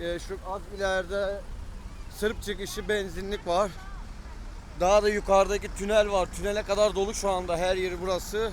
Ee, şu az ileride Sırp çıkışı benzinlik var. Daha da yukarıdaki tünel var. Tünele kadar dolu şu anda her yeri burası.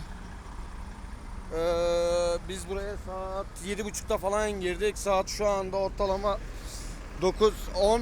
Ee, biz buraya saat 7.30'da falan girdik. Saat şu anda ortalama 9-10.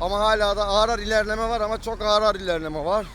Ama hala da ağır ağır ilerleme var ama çok ağır ağır ilerleme var.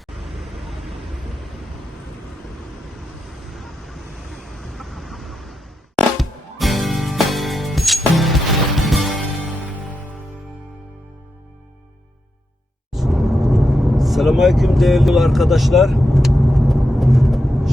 Selamünaleyküm değerli arkadaşlar.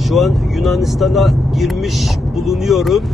Şu an Yunanistan'a girmiş bulunuyorum.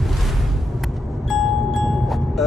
Ee,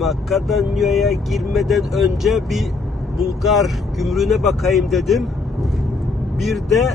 Makedonya'ya girmeden önce bir Bulgar gümrüğüne bakayım dedim. Bir de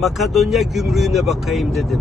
Makedonya gümrüğüne bakayım dedim.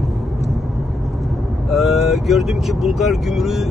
Ee, gördüm ki Bulgar gümrüğü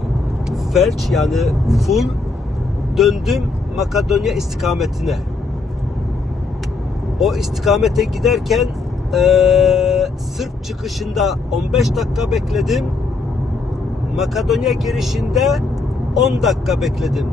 felç yani full döndüm Makedonya istikametine. O istikamete giderken eee Sırp çıkışında 15 dakika bekledim. Makedonya girişinde 10 dakika bekledim.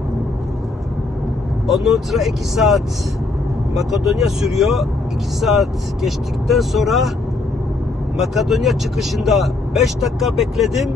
Ondan sonra 2 saat Makedonya sürüyor. 2 saat geçtikten sonra Makedonya çıkışında 5 dakika bekledim.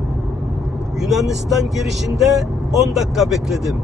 Yunanistan girişinde 10 dakika bekledim.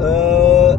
Ee,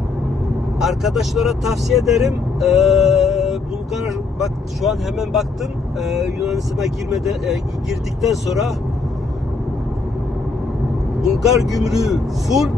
arkadaşlara tavsiye ederim. Ee, Bulgar bak şu an hemen baktım. Ee, Yunanistan'a girmede e, girdikten sonra Bulgar gümrüğü full,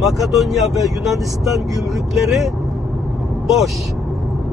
Makedonya ve Yunanistan gümrükleri boş.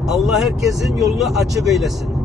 Allah herkesin yolunu açık eylesin.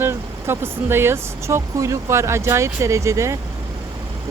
Sınır kapısındayız. Çok kuyruk var acayip derecede.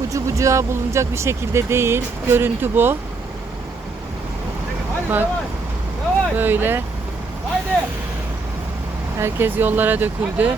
Ucu bucağı bulunacak bir şekilde değil. Görüntü bu. Bak böyle. Herkes yollara döküldü.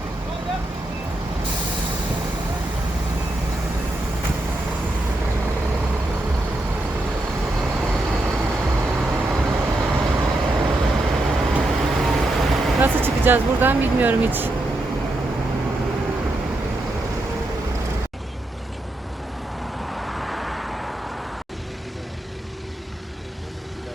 Nasıl çıkacağız buradan bilmiyorum hiç.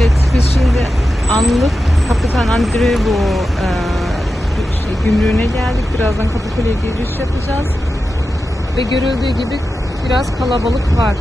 Evet, biz şimdi anlık Kapitan Andreevu e, şey, gümrüğüne geldik. Birazdan Kapıkule'ye giriş yapacağız. Ve görüldüğü gibi biraz kalabalık var.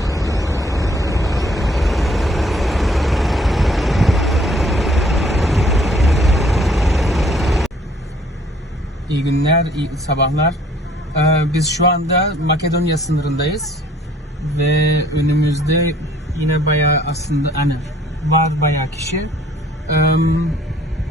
İyi günler, iyi sabahlar. Ee, Biz şu anda Makedonya sınırındayız ve önümüzde yine bayağı aslında hani var bayağı kişi. Ee,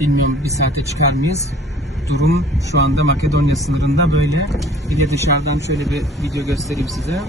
Bilmiyorum bir saate çıkar mıyız? Durum şu anda Makedonya sınırında böyle. Bir de dışarıdan şöyle bir video göstereyim size.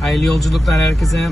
Hayırlı yolculuklar herkese.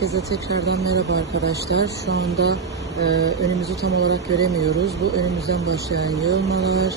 Herkese tekrardan merhaba arkadaşlar. Şu anda e, önümüzü tam olarak göremiyoruz. Bu önümüzden başlayan yığılmalar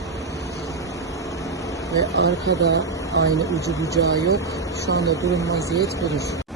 ve arkada aynı ucu bucağı yok. Şu anda durum vaziyet budur.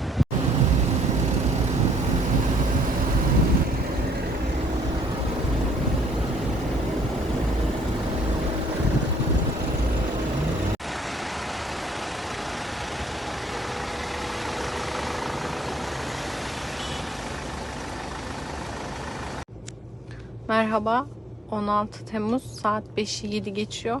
Merhaba. 16 Temmuz saat 5'i 7 geçiyor.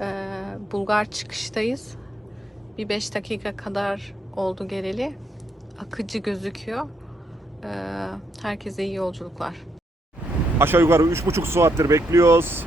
Ee, Bulgar çıkıştayız. Bir 5 dakika kadar oldu geleli. Akıcı gözüküyor. Ee, herkese iyi yolculuklar. Aşağı yukarı üç buçuk saattir bekliyoruz.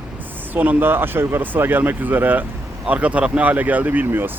Sonunda aşağı yukarı sıra gelmek üzere. Arka taraf ne hale geldi bilmiyoruz.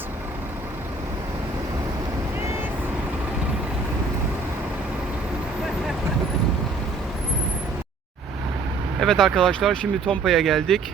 Evet arkadaşlar şimdi Tompa'ya geldik.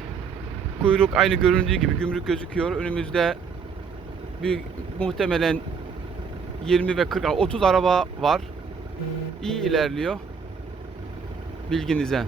Kuyruk aynı göründüğü gibi gümrük gözüküyor. Önümüzde bir muhtemelen 20 ve 40 30 araba var. İyi ilerliyor. Bilginize.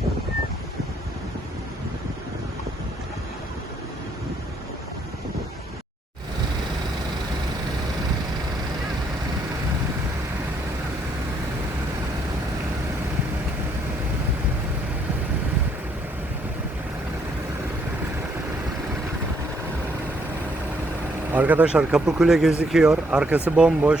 Arkadaşlar Kapıkule gözüküyor. Arkası bomboş.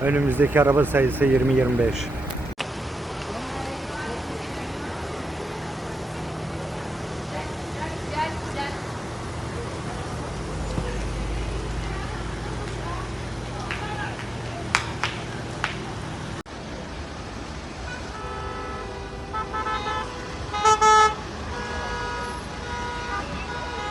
Önümüzdeki araba sayısı 20-25.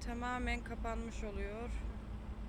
Tamamen kapanmış oluyor.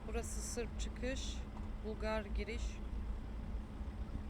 Burası Sırp çıkış, Bulgar giriş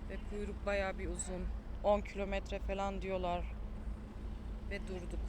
ve kuyruk bayağı bir uzun. 10 kilometre falan diyorlar ve durduk.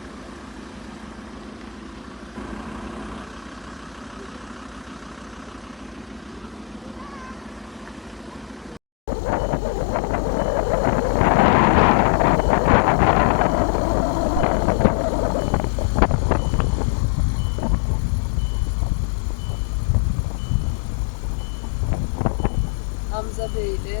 Hamza Beyli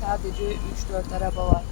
sadece 3-4 araba var.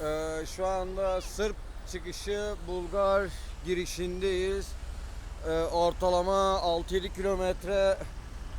Ee, şu anda Sırp çıkışı Bulgar girişindeyiz. Ee, ortalama 6-7 kilometre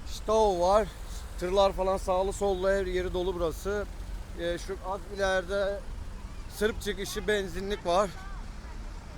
stov var. Tırlar falan sağlı sollu her yeri dolu burası. Ee, şu az ileride Sırp çıkışı benzinlik var.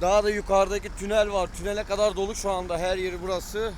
Daha da yukarıdaki tünel var. Tünele kadar dolu şu anda her yeri burası.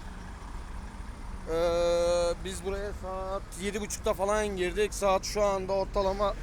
Ee, biz buraya saat 7.30'da falan girdik. Saat şu anda ortalama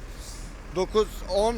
9-10.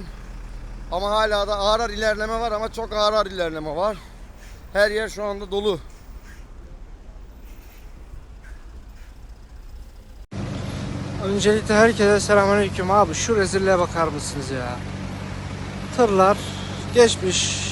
Ama hala da ağır ağır ilerleme var ama çok ağır ağır ilerleme var. Her yer şu anda dolu. Öncelikle herkese selamünaleyküm abi. Şu rezilliğe bakar mısınız ya? Tırlar geçmiş.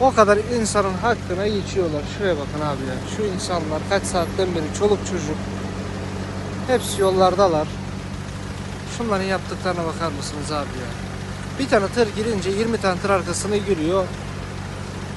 O kadar insanın hakkına geçiyorlar. Şuraya bakın abi ya. Şu insanlar kaç saatten beri çoluk çocuk. Hepsi yollardalar. Şunların yaptıklarına bakar mısınız abi ya? Bir tane tır girince 20 tane tır arkasına giriyor.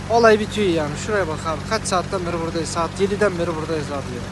Olay bitiyor yani. Şuraya bak abi. Kaç saatten beri buradayız? Saat 7'den beri buradayız abi ya.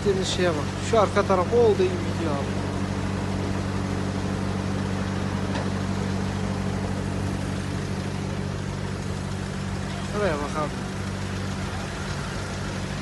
dediğiniz şeye bak. Şu arka taraf olduğu gibi gidiyor abi. Şuraya bak.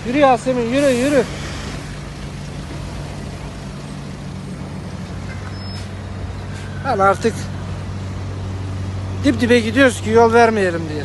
Yürü Yasemin yürü yürü. Ben artık dip dibe gidiyoruz ki yol vermeyelim diye.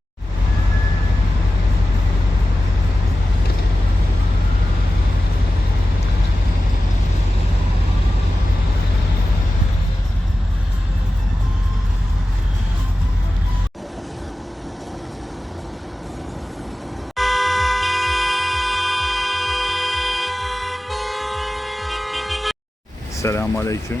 Selamünaleyküm. Ee,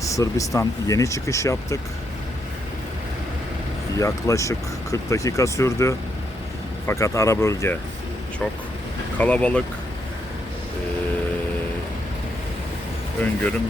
Sırbistan yeni çıkış yaptık. Yaklaşık 40 dakika sürdü. Fakat ara bölge çok kalabalık. Ee, öngörüm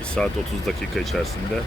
1 saat 30 dakika içerisinde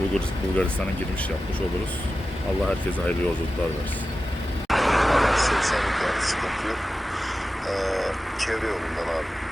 Bulgar- Bulgaristan'a girmiş yapmış oluruz. Allah herkese hayırlı yolculuklar versin. 80'lik yani sıkıntı yok. Ee, çevre yolundan abi.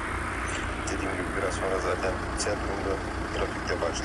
Gibi biraz sonra zaten centrumda trafikte başlıyor.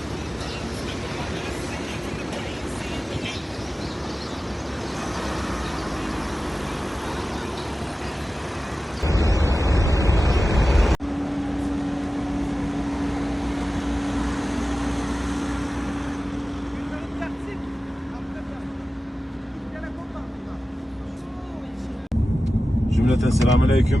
Cümleten selamünaleyküm.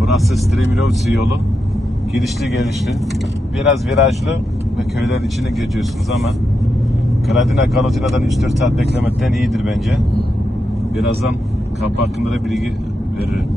Burası Stremirovci yolu. Gidişli gelişli. Biraz virajlı ve köylerin içine geçiyorsunuz ama Gradina Kalotina'dan 3-4 saat beklemekten iyidir bence. Birazdan kapı hakkında da bilgi veririm.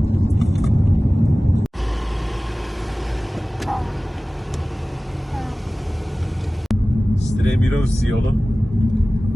Stremirovci yolu.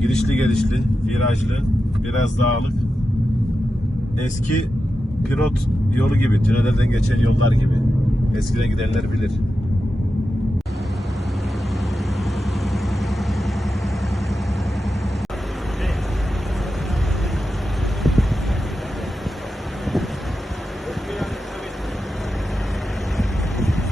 Gidişli gelişli, virajlı, biraz dağlık. Eski pilot yolu gibi, tünellerden geçen yollar gibi. Eskiden gidenler bilir.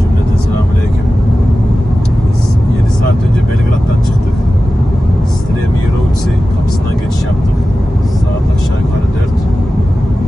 Cümleten selamünaleyküm. Biz 7 saat önce Belgrad'dan çıktık. Stremirovci kapısından geçiş yaptık. Saat aşağı yukarı 4.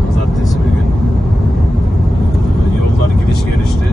Pazartesi bir gün. Ee, Yollar gidiş gelişli.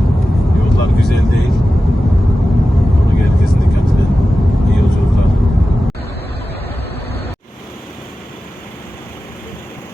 Yollar güzel değil. Onu herkesin dikkatine. İyi yolculuklar.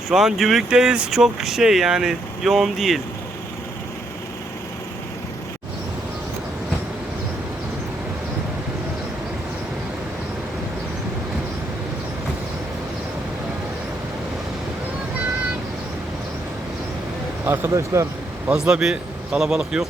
Şu an gümrükteyiz. Çok şey yani yoğun değil. Arkadaşlar fazla bir kalabalık yok.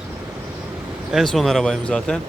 En son arabayım zaten.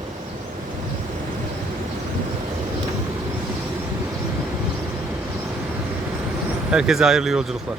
Herkese hayırlı yolculuklar.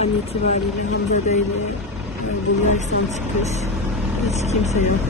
An itibariyle Hamza Bey ile Bulgaristan çıkış. Hiç kimse yok.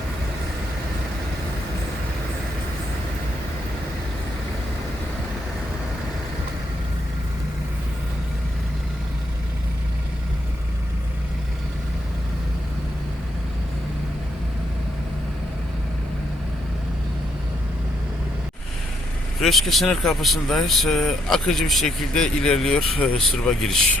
Röşke sınır kapısındayız. Ee, akıcı bir şekilde ilerliyor e, Sırba giriş.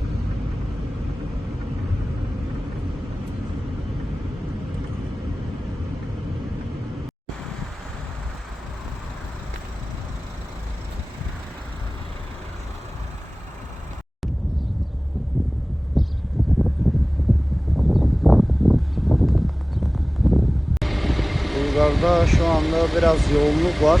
Yollarda şu anda biraz yoğunluk var.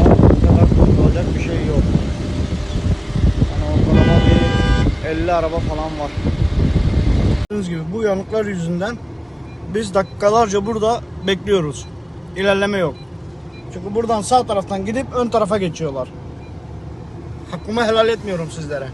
Ama bu kadar korkulacak bir şey yok. Yani ortalama bir 50 araba falan var. Gördüğünüz gibi bu yanıklar yüzünden biz dakikalarca burada bekliyoruz. İlerleme yok. Çünkü buradan sağ taraftan gidip ön tarafa geçiyorlar. Hakkımı helal etmiyorum sizlere.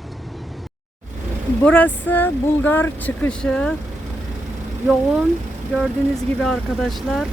Burası Bulgar çıkışı. Yoğun gördüğünüz gibi arkadaşlar.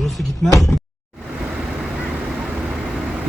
Burası gitmez.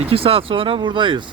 2 saat sonra buradayız.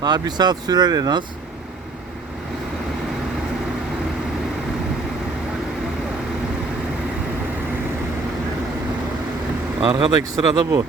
Daha bir saat sürer en az. Arkadaki sırada bu.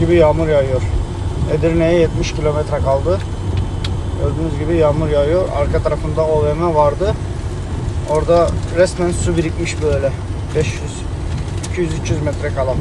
Gibi yağmur yağıyor. Edirne'ye 70 kilometre kaldı. Gördüğünüz gibi yağmur yağıyor. Arka tarafında OVM vardı. Orada resmen su birikmiş böyle. 500 200-300 metre kala.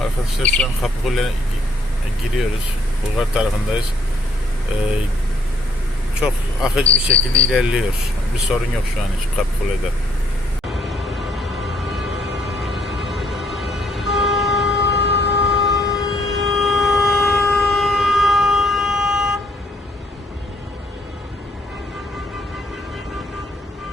Arkadaşlar şu an Kapıkule gi- giriyoruz. Bulgar tarafındayız. Ee, çok akıcı bir şekilde ilerliyor. Bir sorun yok şu an için Kapıkule'de.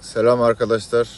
Selam arkadaşlar.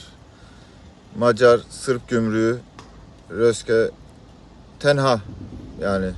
Macar Sırp gümrüğü Röske Tenha yani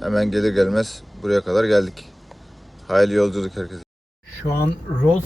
hemen gelir gelmez buraya kadar geldik. Hayırlı yolculuk herkese. Şu an Ros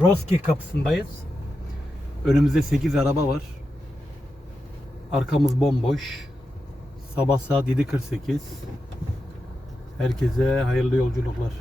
Roski kapısındayız. Önümüzde 8 araba var. Arkamız bomboş. Sabah saat 7.48. Herkese hayırlı yolculuklar.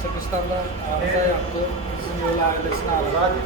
Sırbistan'da arıza yaptı. Bizim yol ailesini aradı.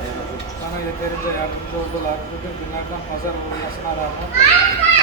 Bana yeterince yardımcı oldular. Bugün günlerden pazar olmasına rağmen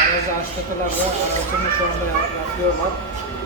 aracı açtılar ve aracımı şu anda yapıyorlar.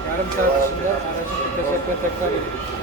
Yarım saat içinde aracı teşekkür tekrar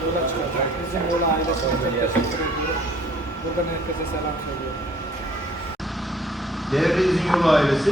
yola çıkacak. Bizim yol ailesine çok teşekkür ediyorum. Buradan herkese selam söylüyorum. Değerli İzin Yolu ailesi,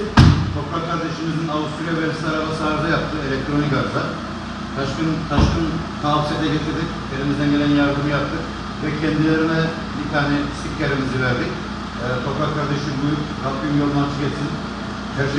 Toprak kardeşimizin Avusturya verisi arabası arıza yaptı, elektronik arıza. Taşkın, taşkın tavsiyede getirdik, elimizden gelen yardımı yaptık ve kendilerine bir tane stikerimizi verdik. Ee, Toprak kardeşim buyur, Rabbim yolunu açık etsin.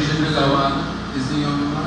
İçin sağ olun. İzin yoluna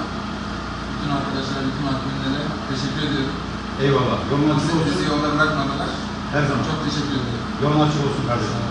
bütün arkadaşlara, bütün adminlere teşekkür ediyorum. Eyvallah. Yolun açık olsun. bizi yolda bırakmadılar. Her zaman. Çok teşekkür ediyorum. Yolun açık olsun kardeşim.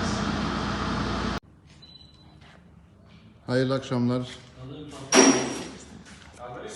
Hayırlı akşamlar.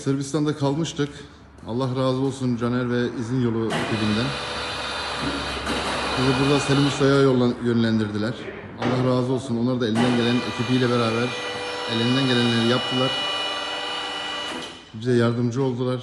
Sırbistan'da kalmıştık. Allah razı olsun Caner ve İzin Yolu ekibinden. Bizi burada Selim Usta'ya yönlendirdiler. Allah razı olsun. Onlar da elinden gelen ekibiyle beraber elinden gelenleri yaptılar. Bize yardımcı oldular.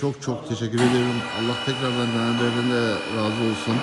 Çok çok teşekkür ediyorum. Allah tekrardan Caner Bey'den de razı olsun.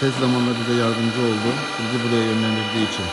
Tez zamanda bize yardımcı oldu. Bizi buraya yönlendirdiği için.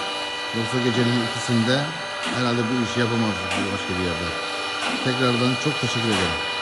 Yoksa gecenin ikisinde herhalde bu işi yapamazdık başka bir yerde. Tekrardan çok teşekkür ederim.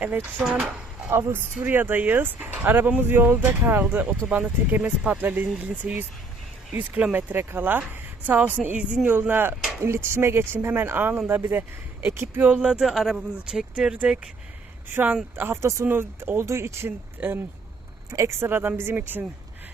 Evet şu an Avusturya'dayız. Arabamız yolda kaldı. Otobanda tekerimiz patladı. 100, 100 kilometre kala. Sağ olsun izin yoluna iletişime geçtim hemen anında bir de ekip yolladı. Arabamızı çektirdik. Şu an hafta sonu olduğu için em, ekstradan bizim için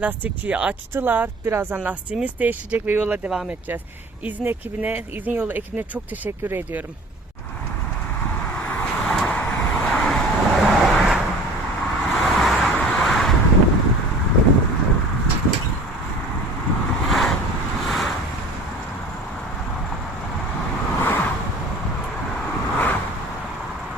lastikçiyi açtılar. Birazdan lastiğimiz değişecek ve yola devam edeceğiz. İzin ekibine, izin yolu ekibine çok teşekkür ediyorum.